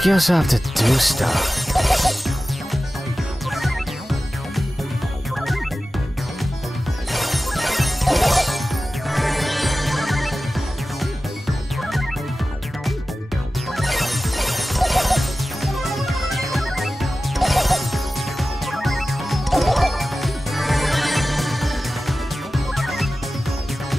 I guess have to do stuff.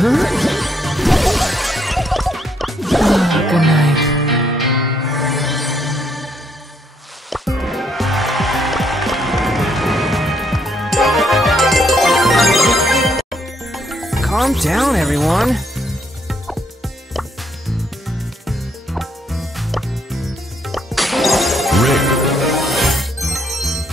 Good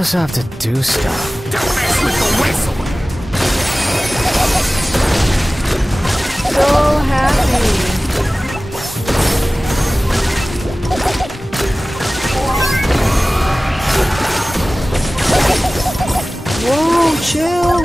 just have to do stuff. Don't mess with the whistle! So happy. Whoa, chill!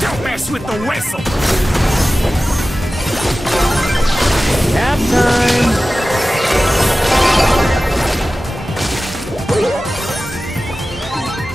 Don't mess with the whistle! Nap time!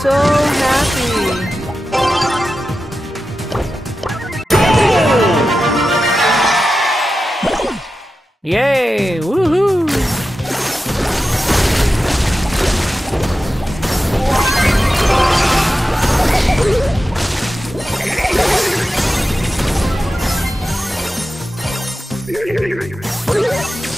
So happy. Yay! Woohoo!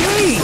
Yay!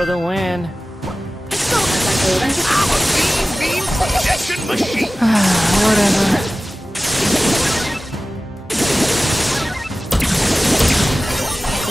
For the win. Whatever.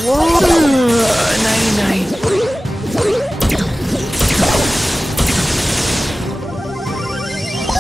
Whoa! Nighty night.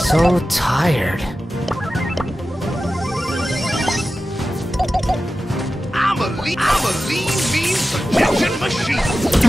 So tired. I'm a lean, I'm a lean beam projection machine!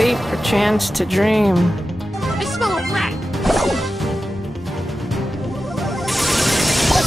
Sleep or chance to dream. I smell a rat!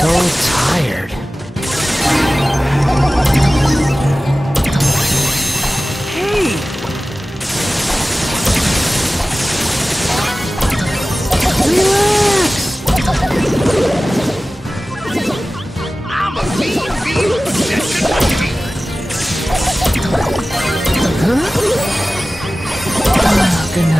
So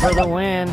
For the win.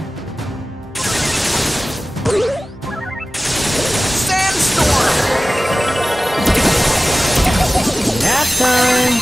Sandstorm! Nap time.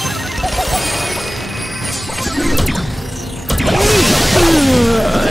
Hey.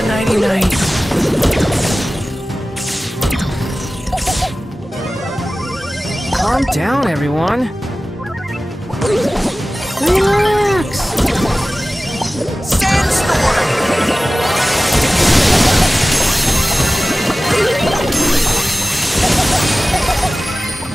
Nighty night. Calm down, everyone. Relax.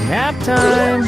Nap time.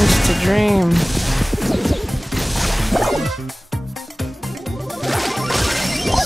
a to dream.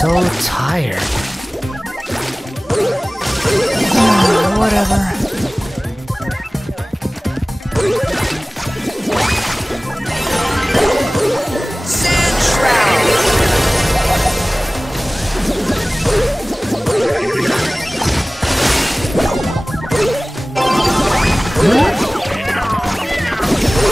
So tired. Ah, whatever.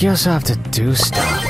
Guess I have to do stuff.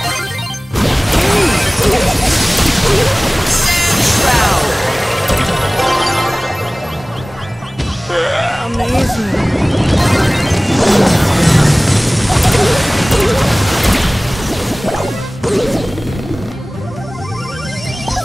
Sand Shroud.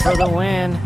For the win.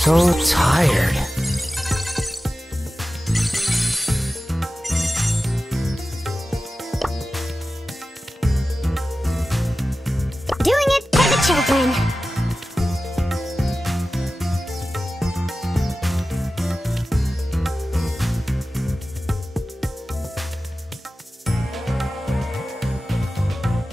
so tired.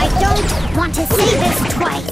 I don't want to see this twice.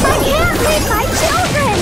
I can't leave my children!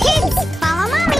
Kids, follow mommy!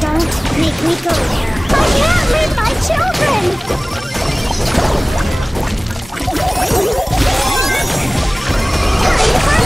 Don't make me go there.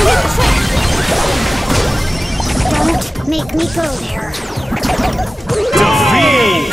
Don't make me go there. Defeat!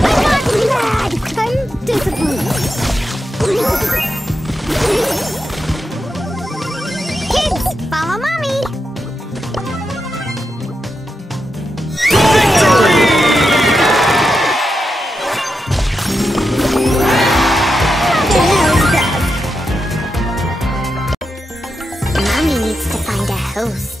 Mommy needs to find a host.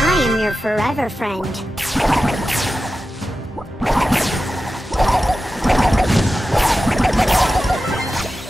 I am your forever friend.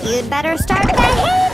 You'd better start behaving!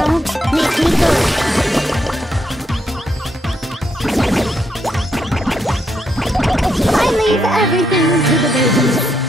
Don't make me go. I leave everything to the babies.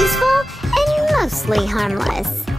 Useful and mostly harmless.